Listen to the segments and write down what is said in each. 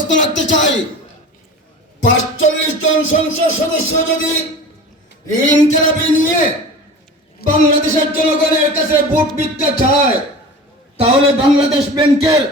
প্রশ্ন রাখতে চাই। পাঁচচল্লিশ জন সংসদ সদস্য যদি ঋণ খেলাপি নিয়ে বাংলাদেশের জনগণের কাছে ভোট ভিক্ষা চায়, তাহলে বাংলাদেশ ব্যাংকের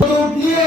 ভোট নিয়ে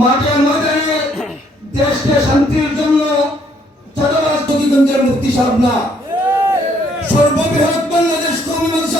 মাঠে ময়দানে দেশকে শান্তির জন্য চাঁদাবাজ মুক্তি সাহেব না সর্ববৃহৎ বাংলাদেশ কমিউনিস্ট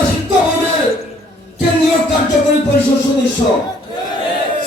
কেন্দ্রীয় কার্যকরী পরিষদ সদস্য।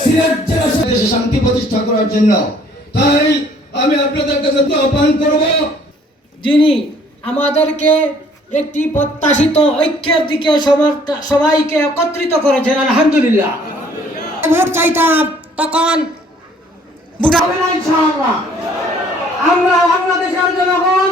সিলেট দেশে শান্তি প্রতিষ্ঠা করার জন্য। তাই আমি আপনাদের কাছে আহ্বান করব যিনি আমাদেরকে একটি প্রত্যাশিত ঐক্যের দিকে সবাইকে একত্রিত করেছেন আলহামদুলিল্লাহ। ভোট চাইতাম তখন আমরা বাংলাদেশের জনগণ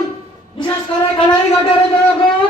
বিশেষ করে কানাইঘাটের জনগণ